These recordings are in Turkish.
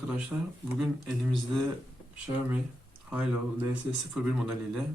Arkadaşlar. Bugün elimizde Xiaomi Hilo DS01 modeliyle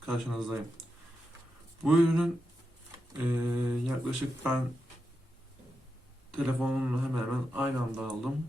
karşınızdayım. Bu ürünün eee, yaklaşık ben telefonumla hemen hemen aynı anda aldım.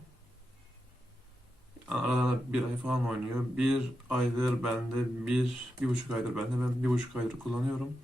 Arada bir ay falan oynuyor. Bir aydır bende, bir, bir buçuk aydır bende. Ben bir buçuk aydır kullanıyorum.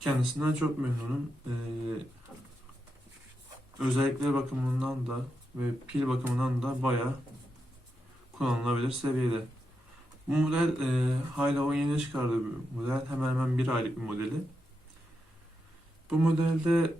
Kendisinden çok memnunum. Eee özellikleri bakımından da ve pil bakımından da bayağı kullanılabilir seviyede. Bu model e, hala o yeni çıkardığı bir model. Hemen hemen bir aylık bir modeli. Bu modelde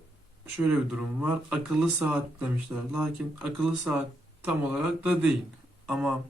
şöyle bir durum var. Akıllı saat demişler. Lakin akıllı saat tam olarak da değil. Ama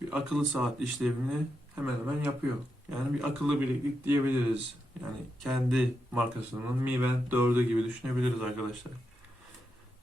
bir akıllı saat işlevini hemen hemen yapıyor. Yani bir akıllı bileklik diyebiliriz. Yani kendi markasının Mi Band 4'ü gibi düşünebiliriz arkadaşlar.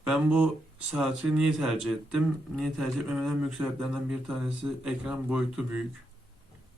Ben bu saati niye tercih ettim? Niye tercih etmemin en büyük sebeplerinden bir tanesi ekran boyutu büyük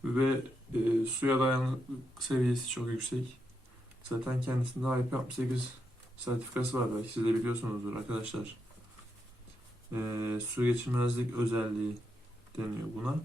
ve e, suya dayanıklı seviyesi çok yüksek. Zaten kendisinde IP68 sertifikası var belki siz de biliyorsunuzdur arkadaşlar. E, su geçirmezlik özelliği deniyor buna.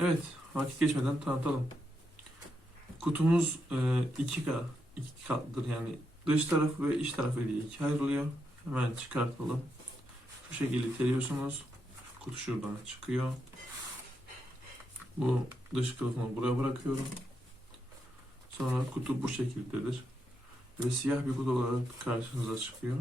Evet, vakit geçmeden tanıtalım. Kutumuz e, 2K iki katlıdır yani dış tarafı ve iç tarafı diye ikiye ayrılıyor. Hemen çıkartalım. Şu şekilde iteliyorsunuz. Kutu şuradan çıkıyor. Bu dış kılıfını buraya bırakıyorum. Sonra kutu bu şekildedir. Ve siyah bir kutu olarak karşınıza çıkıyor.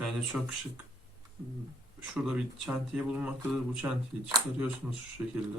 Yani çok şık. Şurada bir çentiye bulunmaktadır. Bu çentiyi çıkarıyorsunuz şu şekilde.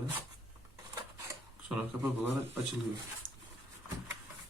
Sonra kapak olarak açılıyor.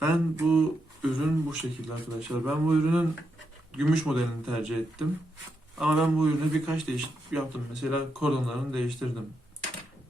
Ben bu ürün bu şekilde arkadaşlar. Ben bu ürünün gümüş modelini tercih ettim. Ama ben bu ürünü birkaç değişiklik yaptım. Mesela kordonlarını değiştirdim.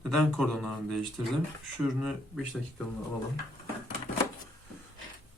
Neden kordonlarını değiştirdim? Şu ürünü 5 dakikalığına alalım.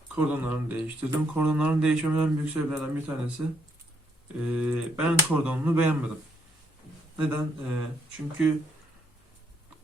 Kordonlarını değiştirdim. Kordonların değişmemin en büyük sebeplerden bir tanesi eee, ben kordonunu beğenmedim. Neden? Eee, çünkü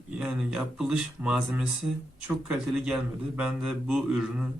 yani yapılış malzemesi çok kaliteli gelmedi. Ben de bu ürünü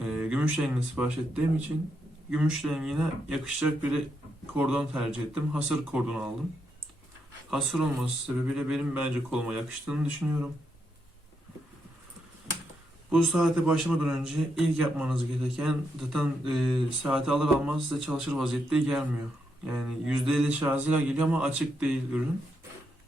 e, gümüş rengini sipariş ettiğim için gümüş rengine yakışacak bir kordon tercih ettim. Hasır kordon aldım. Hasır olması sebebiyle benim bence koluma yakıştığını düşünüyorum. Bu saate başlamadan önce ilk yapmanız gereken zaten e, saati alır almaz size çalışır vaziyette gelmiyor. Yani %50 şarjıyla geliyor ama açık değil ürün.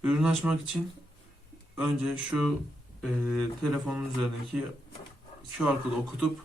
Ürünü açmak için önce şu e, telefonun üzerindeki QR kodu okutup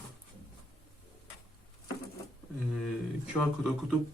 e, QR kodu okutup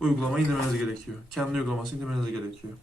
uygulamayı indirmeniz gerekiyor. Kendi uygulamasını indirmeniz gerekiyor.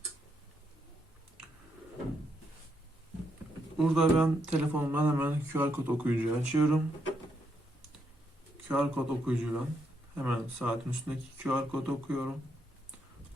Burada ben telefonumdan hemen QR kod okuyucuyu açıyorum. QR kod okuyucuyla hemen saatin üstündeki QR kodu okuyorum.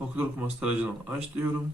Okudur okuması tarayıcını aç diyorum.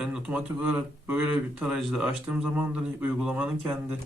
Ben otomatik olarak böyle bir tarayıcıda açtığım zaman da uygulamanın kendi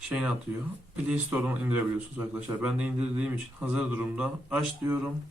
şeyini atıyor. Play Store'dan indirebiliyorsunuz arkadaşlar. Ben de indirdiğim için hazır durumda. Aç diyorum.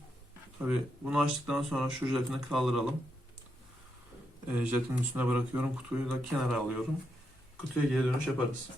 Tabi bunu açtıktan sonra şu jetini kaldıralım. E, jetin üstüne bırakıyorum. Kutuyu da kenara alıyorum. Kutuya geri dönüş yaparız.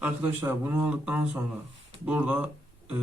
Arkadaşlar bunu aldıktan sonra burada e,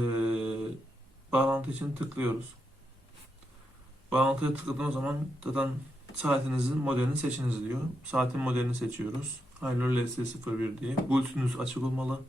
bağlantı için tıklıyoruz. Bağlantıya tıkladığımız zaman zaten saatinizin modelini seçiniz diyor. Saatin modelini seçiyoruz. Hilo LS01 diye. Bluetooth'unuz açık olmalı.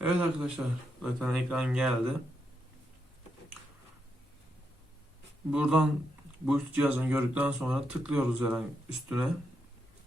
Evet arkadaşlar zaten ekran geldi. Buradan Bluetooth cihazını gördükten sonra tıklıyoruz herhangi üstüne.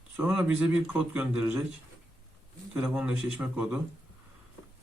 Sonra bize bir kod gönderecek. Telefonla eşleşme kodu.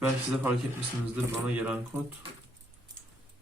Belki size fark etmişsinizdir bana gelen kod.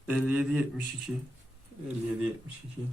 5772 5772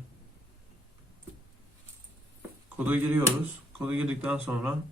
Koda giriyoruz. Koda girdikten sonra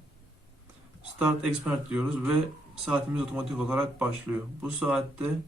Start Expert diyoruz ve saatimiz otomatik olarak başlıyor. Bu saatte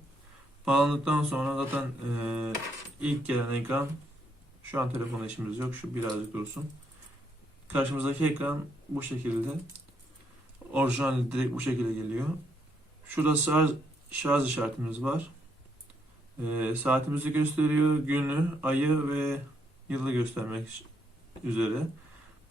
bağlandıktan sonra zaten e, ilk gelen ekran şu an telefonla işimiz yok. Şu birazcık dursun. Karşımızdaki ekran bu şekilde. Orijinal direkt bu şekilde geliyor. Şurada şarj, şarj işaretimiz var. E, saatimizi gösteriyor. Günü, ayı ve yılı göstermek üzere.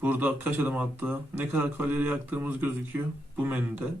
Burada kaç adım attığı, ne kadar kalori yaktığımız gözüküyor bu menüde.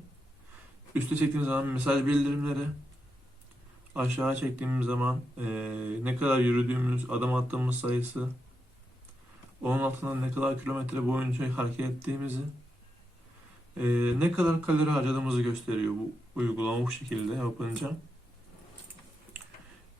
Üste çektiğimiz zaman mesaj bildirimleri, aşağı çektiğimiz zaman eee, ne kadar yürüdüğümüz, adım attığımız sayısı, onun altında ne kadar kilometre boyunca hareket ettiğimizi, eee, ne kadar kalori harcadığımızı gösteriyor bu uygulama bu şekilde yapınca.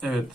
Evet.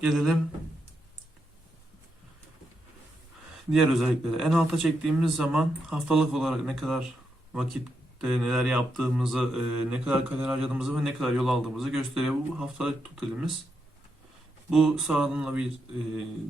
Gelelim diğer özelliklere. En alta çektiğimiz zaman haftalık olarak ne kadar vakitte neler yaptığımızı, e, ne kadar kalori harcadığımızı ve ne kadar yol aldığımızı gösteriyor. Bu haftalık totalimiz. Bu sağlamla bir e,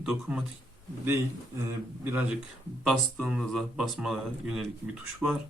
dokunmatik değil. E, birazcık bastığınızda basmaya yönelik bir tuş var.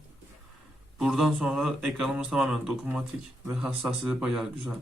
Buradan sonra ekranımız tamamen dokunmatik ve hassasiyeti bayağı güzel.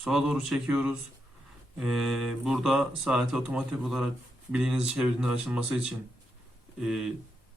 Sola doğru çekiyoruz. E, burada saati otomatik olarak bileğinizi çevirdiğinde açılması için e,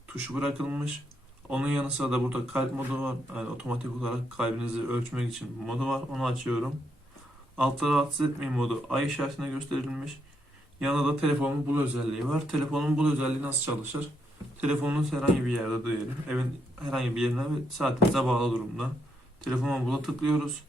tuşu bırakılmış. Onun yanı sıra da burada kalp modu var. Yani otomatik olarak kalbinizi ölçmek için modu var. Onu açıyorum. Altta rahatsız etmeyin modu ay işaretine gösterilmiş. Yanında da telefonun bul özelliği var. Telefonun bul özelliği nasıl çalışır? Telefonunuz herhangi bir yerde diyelim. Evin herhangi bir yerine ve saatinize bağlı durumda. Telefonun bula tıklıyoruz.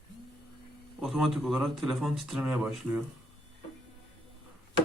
Otomatik olarak telefon titremeye başlıyor.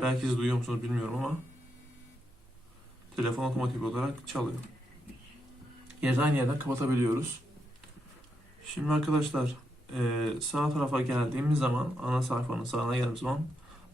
Belki siz duyuyor musunuz bilmiyorum ama telefon otomatik olarak çalıyor. Yeri aynı yerden kapatabiliyoruz. Şimdi arkadaşlar e, sağ tarafa geldiğimiz zaman ana sayfanın sağına geldiğimiz zaman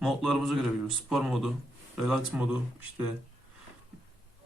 modlarımızı görebiliyoruz. Spor modu, relax modu, işte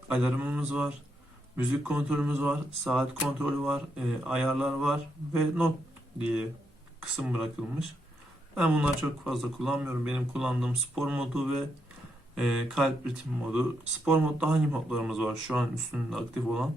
alarmımız var, müzik kontrolümüz var, saat kontrolü var, e, ayarlar var ve not diye kısım bırakılmış. Ben bunları çok fazla kullanmıyorum. Benim kullandığım spor modu ve e, kalp ritim modu. Spor modda hangi modlarımız var? Şu an üstünde aktif olan.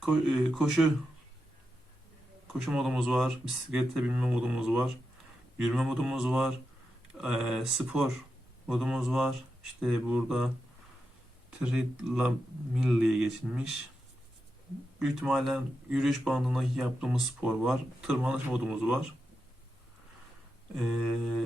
Ko- e, koşu koşu modumuz var. Bisikletle binme modumuz var. Yürüme modumuz var. E, spor modumuz var. İşte burada Treadmill diye geçilmiş. Büyük ihtimalle yürüyüş bandında yaptığımız spor var. Tırmanış modumuz var. Ee,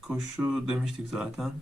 koşu demiştik zaten.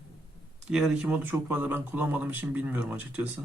Diğer iki modu çok fazla ben kullanmadığım için bilmiyorum açıkçası.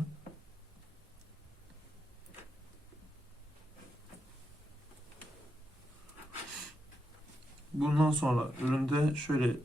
Bundan sonra üründe şöyle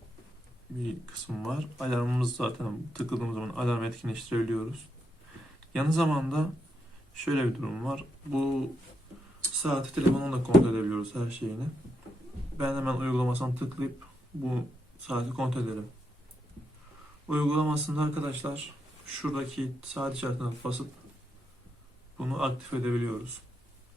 bir kısım var. Alarmımız zaten tıkladığımız zaman alarm etkinleştirebiliyoruz. Yanı zamanda şöyle bir durum var. Bu saati telefonla kontrol edebiliyoruz her şeyini. Ben hemen uygulamasına tıklayıp bu saati kontrol ederim. Uygulamasında arkadaşlar şuradaki saat işaretine basıp bunu aktif edebiliyoruz.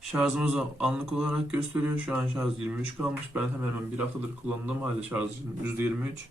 Şarjımızı anlık olarak gösteriyor. Şu an şarj 23 kalmış. Ben hemen hemen bir haftadır kullandığım halde şarjım %23.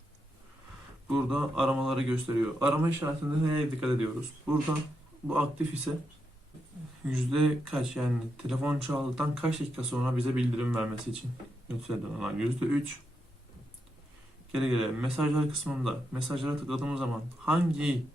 Burada aramaları gösteriyor. Arama işaretinde neye dikkat ediyoruz? Burada bu aktif ise yüzde kaç yani telefon çaldıktan kaç dakika sonra bize bildirim vermesi için lütfen olan yüzde üç. Geri gelelim mesajlar kısmında mesajlara tıkladığımız zaman hangi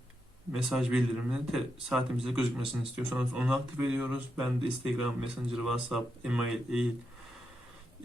mesaj bildiriminin te- saatimizde gözükmesini istiyorsanız onu aktif ediyoruz. Ben de Instagram, Messenger, WhatsApp, email, mail,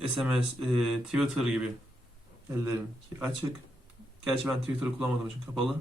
SMS, e, Twitter gibi ellerim açık. Gerçi ben Twitter'ı kullanmadığım için kapalı.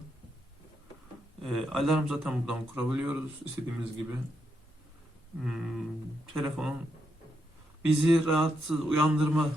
E, alarm zaten buradan kurabiliyoruz istediğimiz gibi. Hmm, telefonun bizi rahatsız uyandırma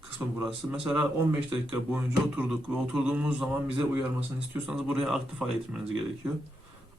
kısmı burası. Mesela 15 dakika boyunca oturduk ve oturduğumuz zaman bize uyarmasını istiyorsanız buraya aktif hale getirmeniz gerekiyor.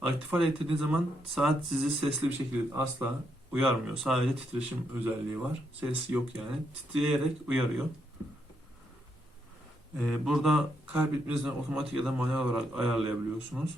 Aktif hale getirdiğiniz zaman saat sizi sesli bir şekilde asla uyarmıyor. Sadece titreşim özelliği var. Ses yok yani. Titreyerek uyarıyor. Ee, burada kalp ritminizi otomatik ya da manuel olarak ayarlayabiliyorsunuz.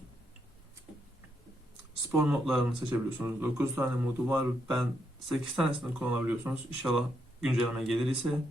Spor modlarını seçebiliyorsunuz. 9 tane modu var. Ben 8 tanesini kullanabiliyorsunuz. İnşallah güncelleme gelir ise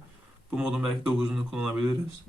bu modun belki 9'unu kullanabiliriz.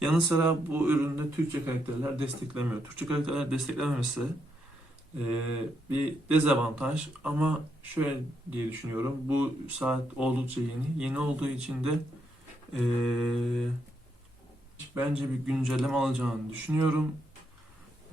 Yanı sıra bu üründe Türkçe karakterler desteklemiyor. Türkçe karakterler desteklememesi eee, bir dezavantaj ama şöyle diye düşünüyorum. Bu saat oldukça yeni. Yeni olduğu için de eee, bence bir güncelleme alacağını düşünüyorum.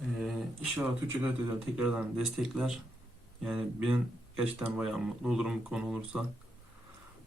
Eee inşallah Türkçe karakterler tekrardan destekler. Yani benim gerçekten bayağı mutlu olurum bu konu olursa.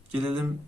Gelelim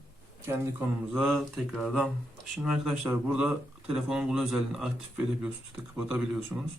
kendi konumuza tekrardan. Şimdi arkadaşlar burada telefonun bul özelliğini aktif edebiliyorsunuz, işte kapatabiliyorsunuz.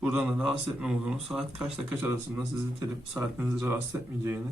Buradan da rahatsız etme modunu saat kaçta kaç arasında sizi telef saatinizi rahatsız etmeyeceğini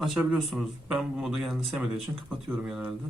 açabiliyorsunuz. Ben bu modu genelde sevmediğim için kapatıyorum genelde.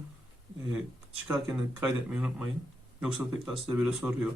Ee, çıkarken de kaydetmeyi unutmayın. Yoksa tekrar size böyle soruyor.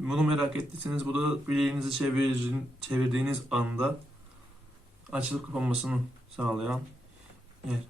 Bunu merak ettiyseniz bu da bileğinizi çevirdiğiniz, anda açılıp kapanmasını sağlayan yer.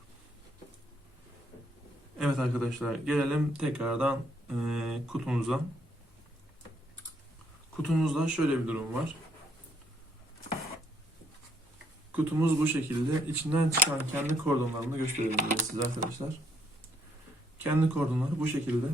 Evet arkadaşlar gelelim tekrardan eee kutumuza. Kutumuzda şöyle bir durum var. Kutumuz bu şekilde. İçinden çıkan kendi kordonlarını gösterelim size arkadaşlar. Kendi kordonları bu şekilde.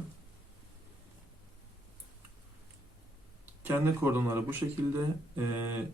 Kendi kordonları bu şekilde. Ee,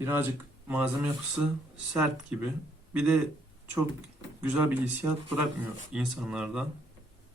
birazcık malzeme yapısı sert gibi. Bir de çok güzel bir hissiyat bırakmıyor insanlarda.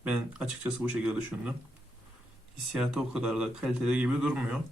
Ben açıkçası bu şekilde düşündüm. Hissiyatı o kadar da kaliteli gibi durmuyor.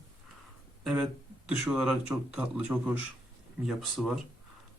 Evet dış olarak çok tatlı, çok hoş bir yapısı var.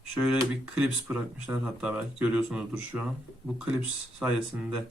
Şöyle bir klips bırakmışlar hatta belki görüyorsunuzdur şu an. Bu klips sayesinde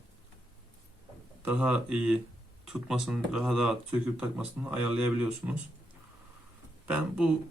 daha iyi tutmasını, daha daha söküp takmasını ayarlayabiliyorsunuz. Ben bu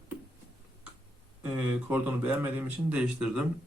e, kordonu beğenmediğim için değiştirdim.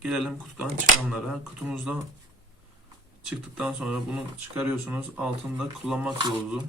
Gelelim kutudan çıkanlara. Kutumuzda çıktıktan sonra bunu çıkarıyorsunuz. Altında kullanma kılavuzu.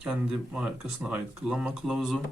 Kendi markasına ait kullanma kılavuzu.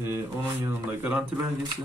Ee, onun yanında garanti belgesi.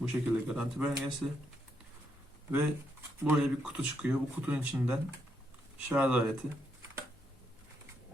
Bu şekilde garanti belgesi. Ve böyle bir kutu çıkıyor. Bu kutunun içinden şarj aleti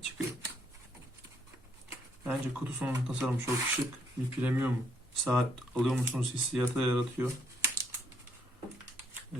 çıkıyor. Bence kutusunun tasarımı çok şık. Bir premium saat alıyor musunuz hissiyatı yaratıyor. Ee,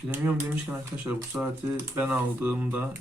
premium demişken arkadaşlar bu saati ben aldığımda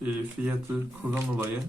e, fiyatı kurdan dolayı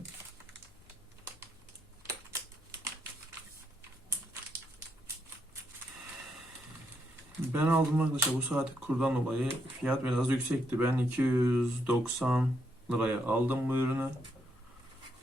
ben aldım arkadaşlar bu saati kurdan dolayı fiyat biraz yüksekti. Ben 290 liraya aldım bu ürünü.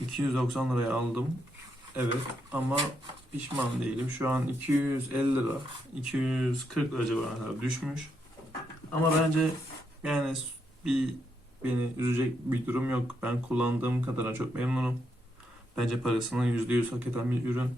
290 liraya aldım. Evet ama pişman değilim. Şu an 250 lira, 240 lira civarına düşmüş. Ama bence yani bir beni üzecek bir durum yok. Ben kullandığım kadarına çok memnunum. Bence parasını %100 hak eden bir ürün.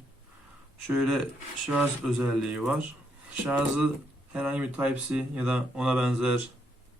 Şöyle şarj özelliği var. Şarjı herhangi bir Type-C ya da ona benzer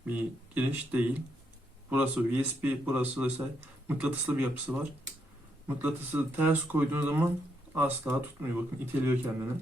bir giriş değil. Burası USB, burası ise mıknatıslı bir yapısı var. Mıknatısı ters koyduğun zaman asla tutmuyor. Bakın iteliyor kendini.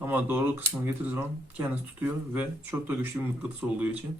Ama doğru kısmını getirdiği zaman kendisi tutuyor ve çok da güçlü bir mıknatıs olduğu için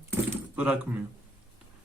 bırakmıyor.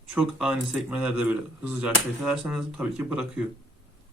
Çok ani sekmelerde böyle hızlıca aşağı iterseniz tabii ki bırakıyor.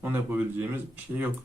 Onu yapabileceğimiz bir şey yok.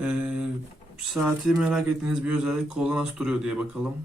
Ee, saati merak ettiğiniz bir özellik kolda nasıl duruyor diye bakalım.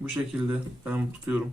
Bu şekilde ben tutuyorum.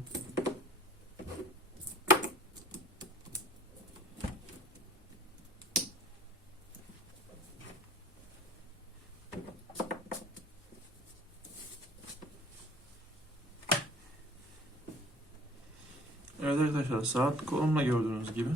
Evet arkadaşlar saat kolumla gördüğünüz gibi.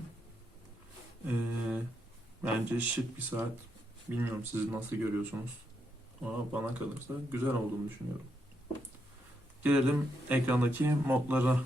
Ee, bence şık bir saat. Bilmiyorum siz nasıl görüyorsunuz. Ama bana kalırsa güzel olduğunu düşünüyorum. Gelelim ekrandaki modlara.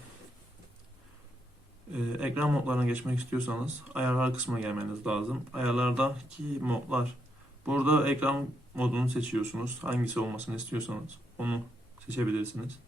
Ee, ekran modlarına geçmek istiyorsanız ayarlar kısmına gelmeniz lazım. Ayarlardaki modlar. Burada ekran modunu seçiyorsunuz. Hangisi olmasını istiyorsanız onu seçebilirsiniz.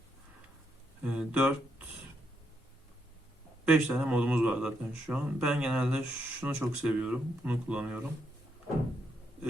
Ee, 4 5 tane modumuz var zaten şu an. Ben genelde şunu çok seviyorum. Bunu kullanıyorum. Ee,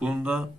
bunda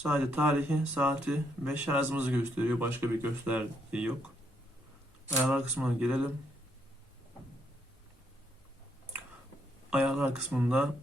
sadece tarihi, saati ve şarjımızı gösteriyor. Başka bir gösterdiği yok. Ayarlar kısmına gelelim. Ayarlar kısmında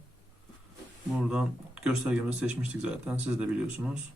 buradan göstergemizi seçmiştik zaten. Siz de biliyorsunuz.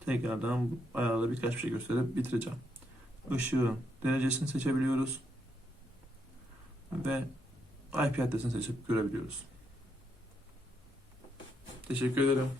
Tekrardan ayarda birkaç bir şey gösterip bitireceğim. Işığın derecesini seçebiliyoruz ve IP adresini seçip görebiliyoruz. Teşekkür ederim.